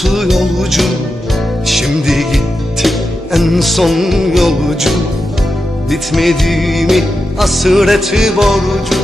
yolcu. Şimdi gitti en son yolcu. Bitmedi mi hasreti borcu.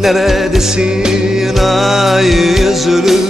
Neredesin ay yüzlü?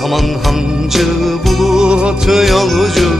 Zaman hancı bulut yolcu.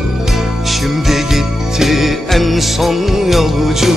Şimdi gitti en son yolcu.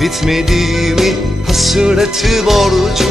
Bitmedi mi hasreti borcu.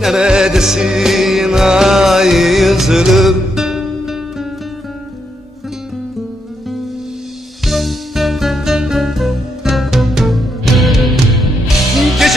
Neredesin ay yüzlüm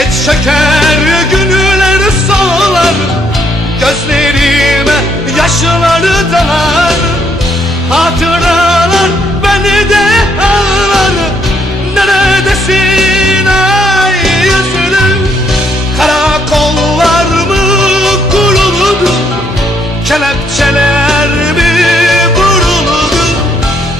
Gece çeker günler solar Gözlerime yaşları dalar. Hatıralar beni de ağlar. Neredesin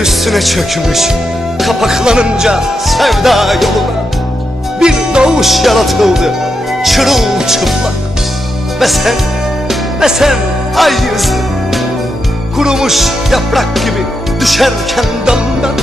üstüne çökmüş Kapaklanınca sevda yoluna Bir doğuş yaratıldı çırılçıplak. Ve sen, ve sen ay yüzlü Kurumuş yaprak gibi düşerken dalından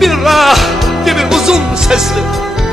Bir ah gibi uzun sesli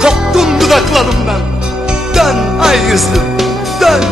koptun dudaklarımdan. Dön ay yüzlü dön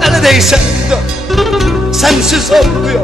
neredeyse dön. Sensiz olmuyor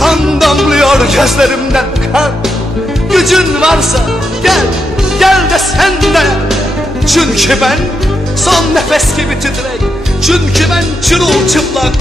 Kan damlıyor gözlerimden kan Gücün varsa gel Gel de sen de. Çünkü ben son nefes gibi titrek Çünkü ben çırılçıplak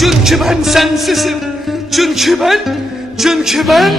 Çünkü ben sensizim Çünkü ben Çünkü ben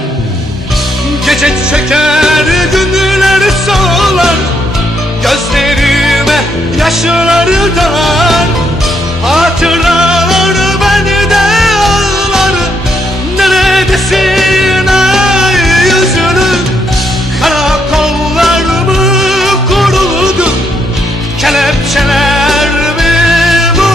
Gece çeker günleri solar Gözlerime yaşları dalar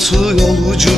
bulutu yolcu.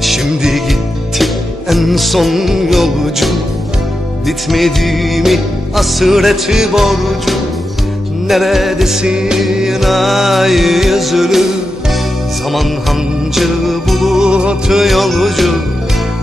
Şimdi gitti en son yolcu. Bitmedi mi hasreti borcu. Neredesin ay yüzlü? Zaman hancı bulutu yolcu.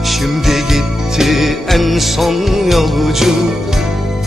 Şimdi gitti en son yolcu.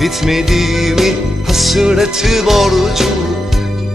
Bitmedi mi hasreti borcu.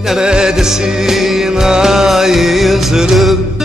Neredesin ay yüzlüm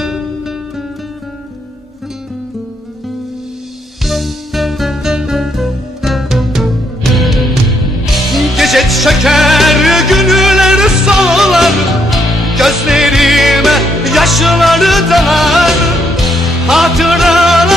Çeker günler solar Gözlerime yaşları dalar. Hatıralar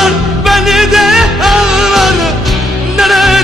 beni de ağlar Neredesin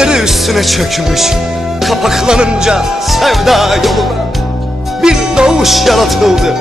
Gözleri üstüne çökmüş Kapaklanınca sevda yoluna Bir doğuş yaratıldı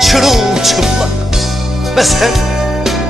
Çırılçıplak. Ve sen,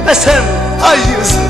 ve sen ay yüzlü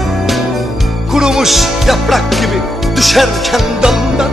Kurumuş yaprak gibi düşerken dalından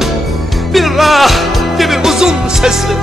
Bir rah gibi uzun sesli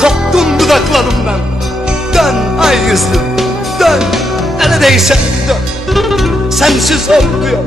Koptun dudaklarımdan. Dön ay yüzlü Dön neredeyse dön. Sensiz olmuyor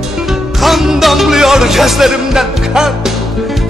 Kan damlıyor gözlerimden kan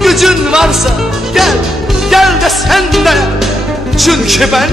Gücün varsa gel Gel de sen de. Çünkü ben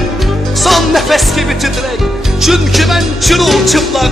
son nefes gibi titrek Çünkü ben çırılçıplak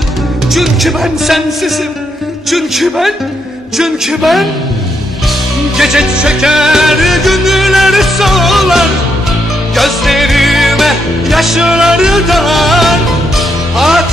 Çünkü ben sensizim Çünkü ben Çünkü ben Gece çeker günleri solar Gözlerime yaşları Hatıralar